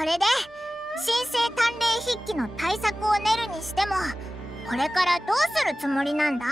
それで新生鍛錬筆記の対策を練るにしてもこれからどうするつもりなんだ？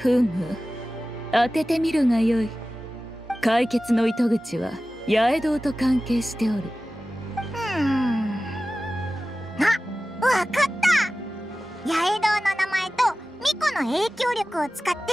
ふむ。当ててみるがよい。解決の糸口は八重堂と関係しておる。うん。あわかった。八重堂の名前と巫女の影響力を使って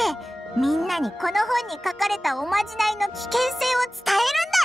みんなにこの本に書かれたおまじないの危険性を伝え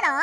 るんだ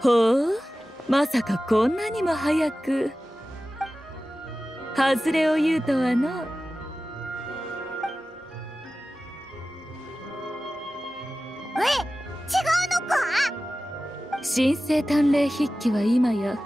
ろ？ほうまさかこんなにも早く。外れを言うとはの。え違うのか？新生鍛錬筆記は今や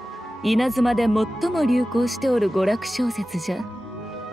稲妻で最も流行しておる娯楽小説じゃ。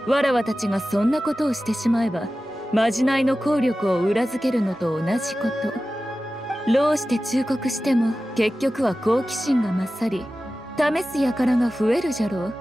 わらわたちがそんなことをしてしまえばまじないの効力を裏付けるのと同じこと労して忠告しても結局は好奇心が勝り試す輩が増えるじゃろう。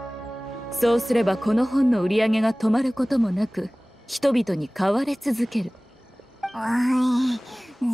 そうすればこの本の売り上げが止まることもなく人々に買われ続ける。お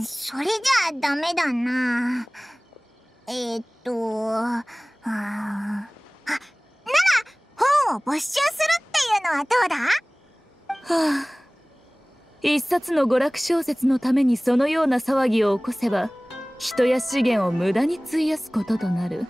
いそれじゃあダメだな。えー、っとああなら本を没収するっていうのはどうだ？はあ一冊の娯楽小説のためにそのような騒ぎを起こせば人や資源を無駄に費やすこととなる。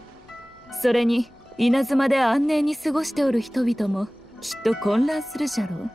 それに稲妻で安寧に過ごしておる人々もきっと混乱するじゃろう。だ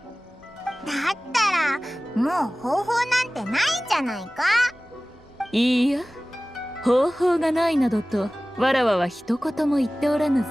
ったらもう方法なんてないんじゃないか？いいや。方法がないなどとわらわは一言も言っておらぬぞ。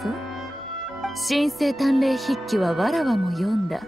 神聖鍛錬筆記はわらわも読んだ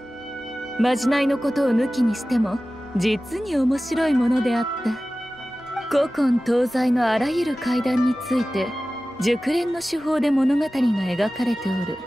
まじないのことを抜きにしても実に面白いものであった。古今東西のあらゆる階段について熟練の手法で物語が描かれておる。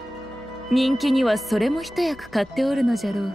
人気にはそれも一役買っておるのじゃろう。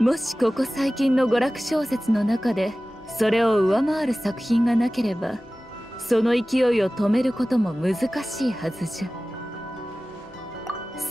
もしここ最近の娯楽小説の中でそれを上回る作品がなければその勢いを止めることも難しいはずじゃ。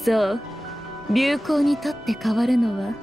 そう流行にとって変わるのは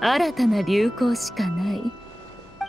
新たな流行しかない。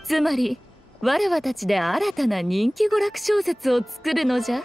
つまり我々たちで新たな人気娯楽小説を作るのじゃ。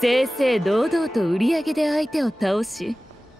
正々堂々と売り上げで相手を倒し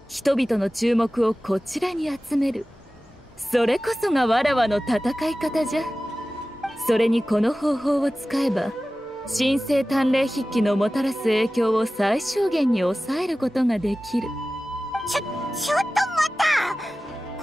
人々の注目をこちらに集める。それこそがわらわの戦い方じゃ。それにこの方法を使えば神聖鍛錬筆記のもたらす影響を最小限に抑えることができる。ちょちょっと待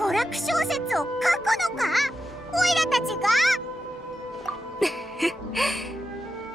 娯楽小説を書くのか？オイラたちが？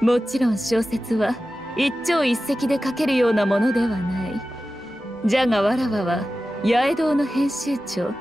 もちろん小説は一朝一夕で書けるようなものではない。じゃがわらわは八重堂の編集長。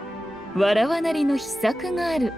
わらわなりの秘策がある。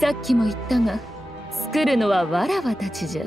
さっきも言ったが作るのはわらわたちじゃ。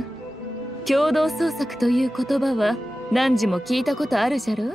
共同創作という言葉は何時も聞いたことあるじゃろ？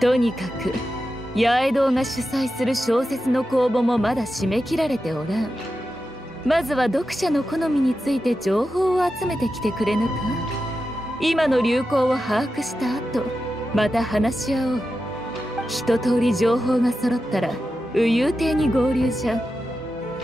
とにかく八重堂が主催する小説の公募もまだ締め切られておらん。まずは読者の好みについて情報を集めてきてくれぬか。今の流行を把握した後また話し合おう。一通り情報が揃ったら右遊亭に合流じゃ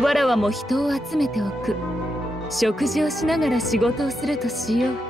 わらわも人を集めておく。食事をしながら仕事をするとしよう。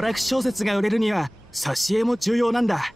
娯楽小説が売れるには挿絵も重要なんだ。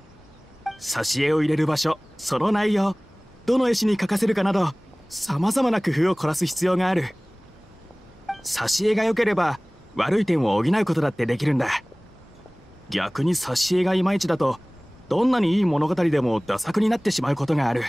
挿絵を入れる場所その内容どの絵師に書かせるかなど様々な工夫を凝らす必要がある。挿絵が良ければ悪い点を補うことだってできるんだ。逆に挿絵がいまいちだとどんなにいい物語でもダ作になってしまうことがある。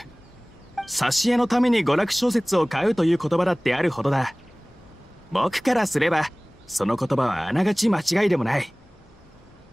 挿絵のために娯楽小説を買うという言葉だってあるほどだ。僕からすればその言葉はあながち間違いでもない。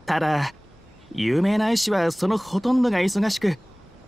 ただ有名な絵師はそのほとんどが忙しく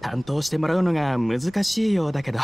担当してもらうのが難しいようだけど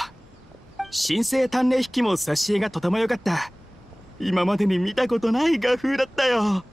神聖鍛錬筆記も挿絵がとても良かった。今までに見たことない画風だったよ。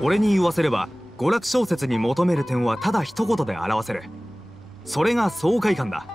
俺に言わせれば娯楽小説に求める点はただ一言で表せる。それが爽快感だ。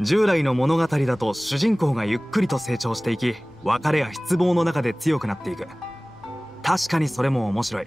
従来の物語だと主人公がゆっくりと成長していき別れや失望の中で強くなっていく。確かにそれも面白い。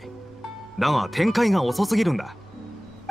だが展開が遅すぎるんだ。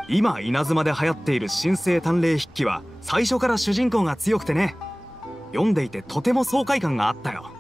今稲妻で流行っている新生探偵筆記は最初から主人公が強くてね。読んでいてとても爽快感があったよ。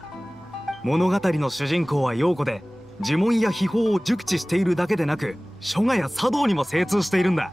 物語の主人公は陽子で呪文や秘宝を熟知しているだけでなく書画や茶道にも精通しているんだ。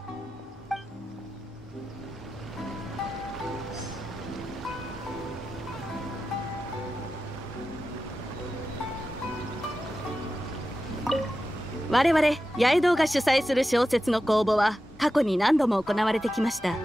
我々八重堂が主催する小説の公募は過去に何度も行われてきました。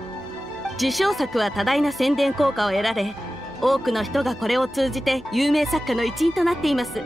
受賞作は多大な宣伝効果を得られ多くの人がこれを通じて有名作家の一員となっています。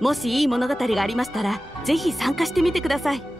もしいい物語がありましたらぜひ参加してみてください。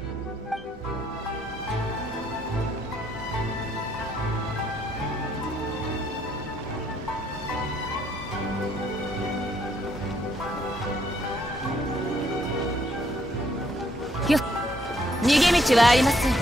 よ逃げ道はありません。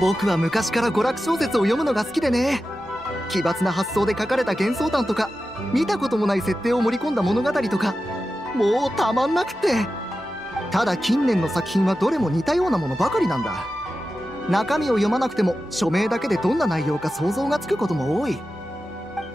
僕は昔から娯楽小説を読むのが好きでね。奇抜な発想で書かれた幻想譚とか見たこともない設定を盛り込んだ物語とかもうたまんなくって。ただ近年の作品はどれも似たようなものばかりなんだ。中身を読まなくても署名だけでどんな内容か想像がつくことも多い。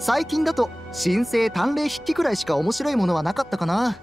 最近だと新生探偵筆記くらいしか面白いものはなかったかな。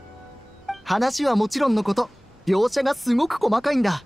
話はもちろんのこと描写がすごく細かいんだ。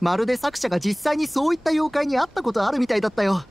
まるで作者が実際にそういった妖怪に会ったことあるみたいだったよ。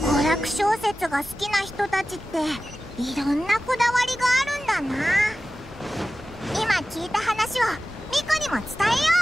娯楽小説が好きな人たちっていろんなこだわりがあるんだな。今聞いた話をミコにも伝えよう。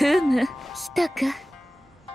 ふむ。来たか。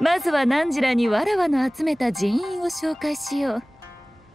まずはナンジラにわらわの集めた人員を紹介しよう。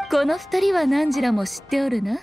この二人はナンジラも知っておるな。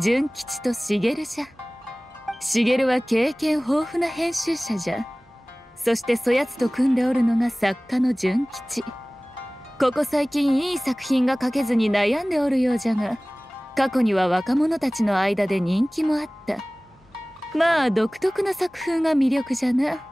純吉と茂じゃ茂は経験豊富な編集者じゃ。そしてそやつと組んでおるのが作家の純吉。ここ最近いい作品が書けずに悩んでおるようじゃが過去には若者たちの間で人気もあった。まあ独特な作風が魅力じゃな。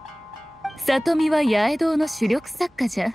里見は八重堂の主力作家じゃ。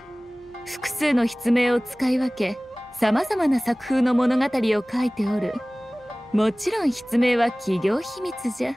複数の筆名を使い分けさまざまな作風の物語を書いておる。もちろん筆名は企業秘密じゃ。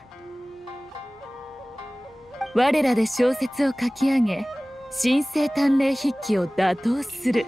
我らで小説を書き上げ新生探偵筆記を打倒する。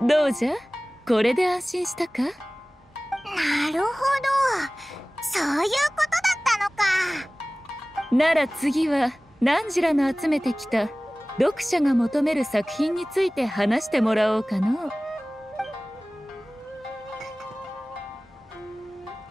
どうじゃ？これで安心したか？なるほど。そういうことだったのか。なら次はナンジラの集めてきた。読者が求める作品について話してもらおうかの。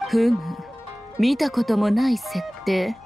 ふむ。見たこともない設定。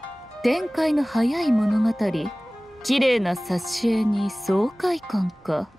展開の早い物語。綺麗な挿絵に爽快感か。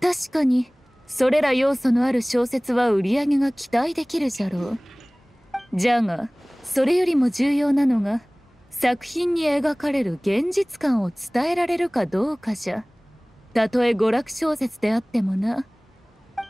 確かにそれら要素のある小説は売り上げが期待できるじゃろう。じゃがそれよりも重要なのが作品に描かれる現実感を伝えられるかどうかじゃ。たとえ娯楽小説であってもな。だん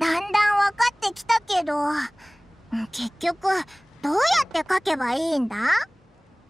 だん分かってきたけど結局どうやって書けばいいんだ？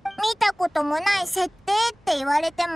見たこともない設定って言われても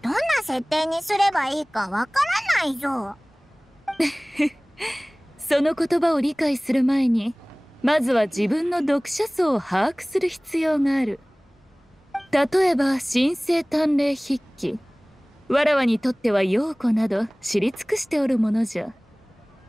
どんな設定にすればいいかわからないぞ。その言葉を理解する前にまずは自分の読者層を把握する必要がある例えば新生探偵筆記。わらわにとっては陽子など知り尽くしておるものじゃ。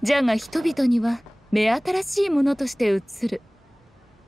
じゃが人々には目新しいものとして映る。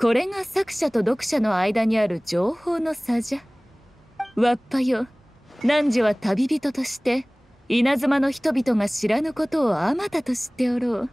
これが作者と読者の間にある情報の差じゃ。わっぱよ。汝は旅人として稲妻の人々が知らぬことをあまたと知っておろう。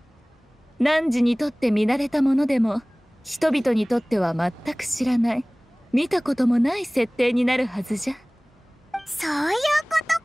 汝にとって見慣れたものでも人々にとっては全く知らない。見たこともない設定になるはずじゃ。そういうことか。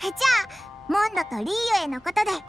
じゃあモンドとリーユへのことで何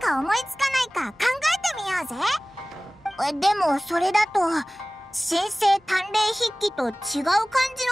か思いつかないか考えてみようぜ。でもそれだと神聖鍛錬筆記と違う感じの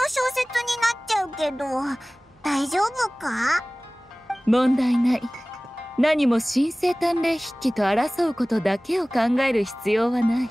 小説になっちゃうけど大丈夫か？問題ない。何も神聖鍛錬筆記と争うことだけを考える必要はない。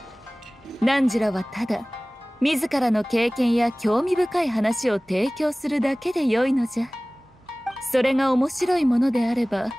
汝らはただ自らの経験や興味深い話を提供するだけで良いのじゃ。それが面白いものであれば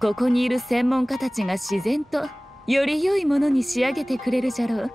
ここにいる専門家たちが自然とより良いものに仕上げてくれるじゃろう。よし。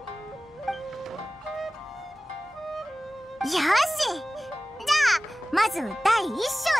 じゃあまず第1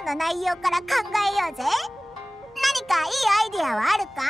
章の内容から考えようぜ。何かいいアイデアはあるか？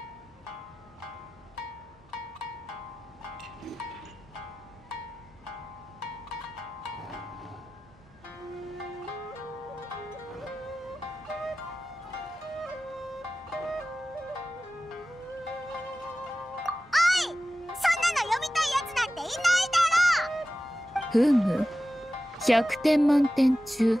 100点満点中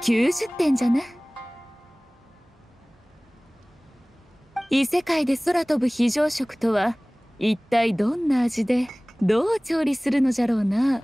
90点じゃな異世界で空飛ぶ非常食とは一体どんな味でどう調理するのじゃろうな。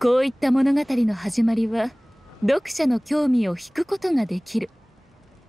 こういった物語の始まりは読者の興味を引くことができる。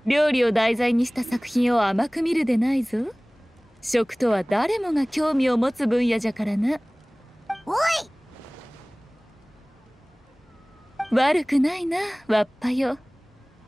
料理を題材にした作品を甘く見るでないぞ。食とは誰もが興味を持つ分野じゃからな。おい！悪くないなわっぱよ。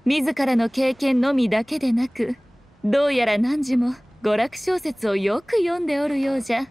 自らの経験のみだけでなくどうやら何時も娯楽小説をよく読んでおるようじゃ。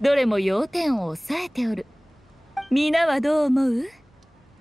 どれも要点を抑えておる。皆はどう思う？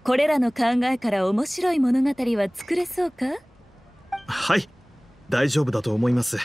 これらの考えから面白い物語は作れそうか？はい大丈夫だと思います。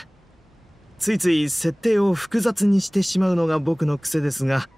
ついつい設定を複雑にしてしまうのが僕の癖ですが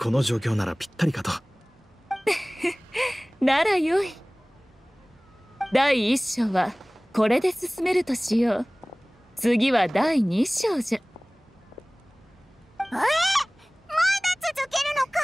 この状況ならぴったりかと。ならよい。第一章はこれで進めるとしよう。次は第二章じゃ。え？まだ続けるのか？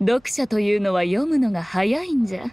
読者というのは読むのが早いんじゃ。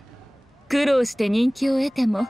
苦労して人気を得ても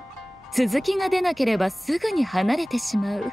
続きが出なければすぐに離れてしまう。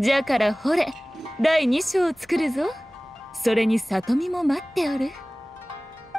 じゃからほれ第2章を作るぞ。それに里見も待っておる。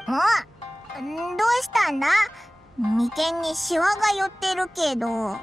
おんどうしたんだ？眉間にシワが寄ってるけど。は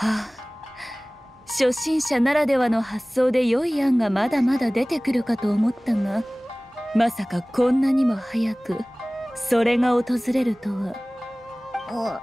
あ。初心者ならではの発想で良い案がまだまだ出てくるかと思ったがまさかこんなにも早く。それが訪れるとは。お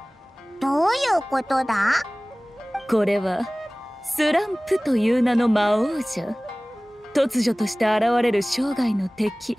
どういうことだ？これはスランプという名の魔王じゃ突如として現れる生涯の敵。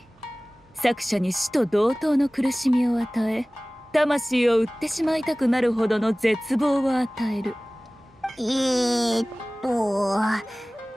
作者に死と同等の苦しみを与え魂を売ってしまいたくなるほどの絶望を与える。えー、っと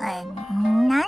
えなんとな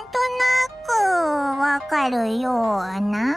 くわかるような？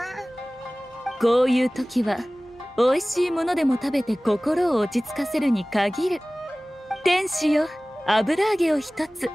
こういう時は美味しいものでも食べて心を落ち着かせるに限る。天使よ。油揚げを一つ。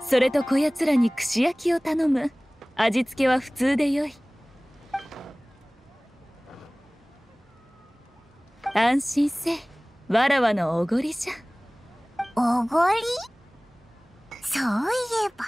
それとこやつらに串焼きを頼む。味付けは普通でよい。安心せ。わらわのおごりじゃ。おごり？そういえば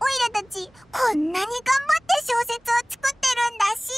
おいらたちこんなに頑張って小説を作ってるんだし。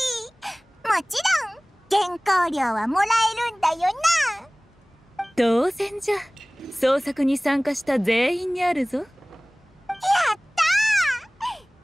もちろん。原稿料はもらえるんだよな。当然じゃ創作に参加した全員にあるぞ。やった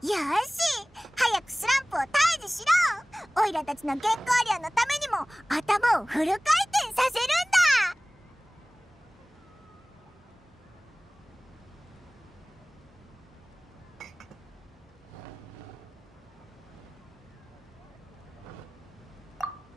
ー。よし。早くスランプを退治しろ。オイラたちの原稿料のためにも頭をフル回転させるんだ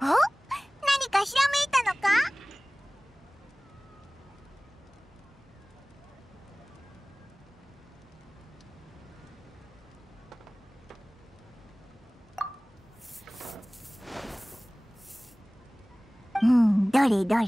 おどれどれ？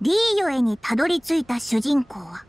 リーヨエにたどり着いた主人公は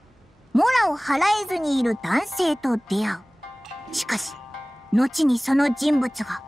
モラを払えずにいる男性と出会う。しかし後にその人物が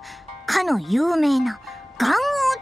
かの有名な元王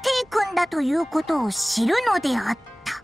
帝君だということを知るのであった。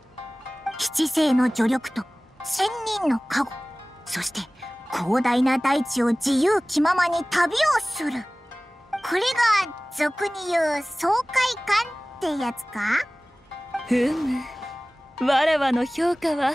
七星の助力と千人の加護そして広大な大地を自由気ままに旅をする。これが俗に言う爽快感ってやつか？ふむ。わらわの評価は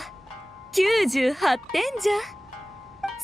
98点じゃ。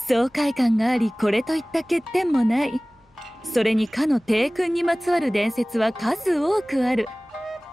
爽快感がありこれといった欠点もない。それにかの帝君にまつわる伝説は数多くある。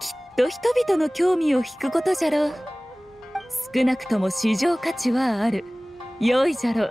きっと人々の興味を引くことじゃろう。少なくとも市場価値はある。良いじゃろ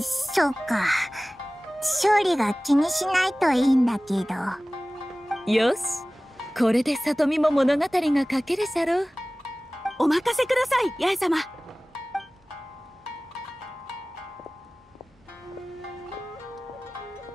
そうか勝利が気にしないといいんだけど。よし。これで里見も物語が書けるじゃろ。うお任せください八重様。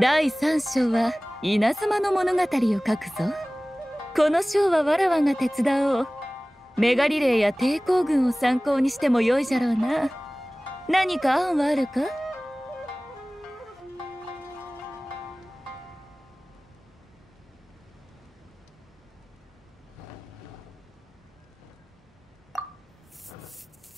第3章は稲妻の物語を書くぞ。この章はわらわが手伝おう。メガリレーや抵抗軍を参考にしてもよいじゃろうな。何か案はあるか？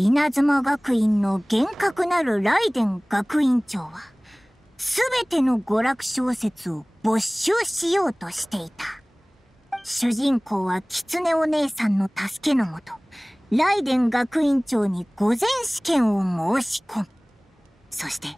稲妻学院の厳格なるライデン学院長はすべての娯楽小説を没収しようとしていた。主人公は狐お姉さんの助けのもとライデン学院長に御前試験を申し込む。そして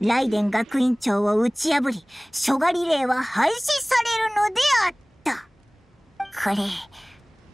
ライデン学院長を打ち破り諸ガリレーは廃止されるのであった。これ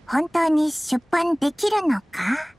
本当に出版できるのか？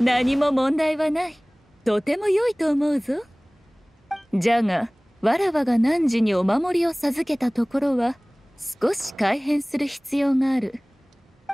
何も問題はない。とても良いと思うぞ。じゃがわらわが汝にお守りを授けたところは少し改変する必要がある。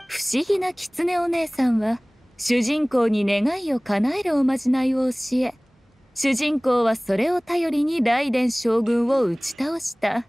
不思議な狐お姉さんは主人公に願いを叶えるおまじないを教え主人公はそれを頼りにライデン将軍を打ち倒した。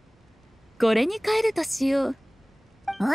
これに変えるとしよう。お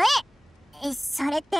えそれって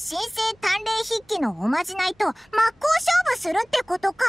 神聖鍛錬筆記のおまじないと真っ向勝負するってことか？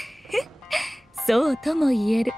そうとも言える。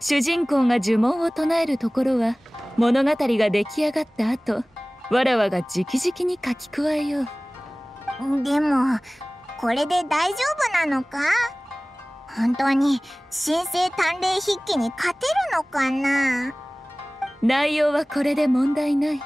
主人公が呪文を唱えるところは物語が出来上がった後わらわが直々に書き加えよう。でもこれで大丈夫なのか？本当に神聖鍛錬筆記に勝てるのかな？内容はこれで問題ない。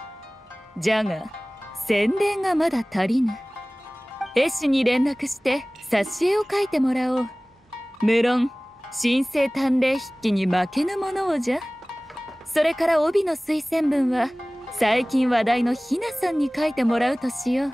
じゃが宣伝がまだ足りぬ。絵師に連絡して挿絵を描いてもらおう。無論神聖鍛錬筆記に負けぬものをじゃ。それから帯の推薦文は最近話題のひなさんに書いてもらうとしよう。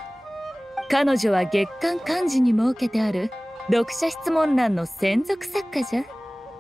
彼女は月刊漢字に設けてある読者質問欄の専属作家じゃ。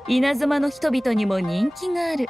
稲妻の人々にも人気がある。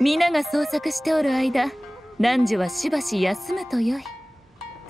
皆が創作しておる間汝はしばし休むとよい。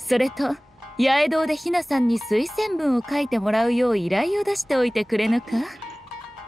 それと八重堂でひなさんに推薦文を書いてもらうよう依頼を出しておいてくれぬか？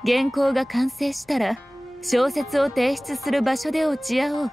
原稿が完成したら小説を提出する場所で落ち合おう。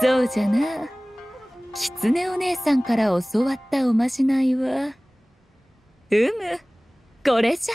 そうじゃな。狐お姉さんから教わったおまじないはうむこれじゃ。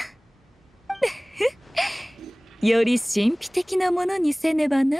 より神秘的なものにせねばな。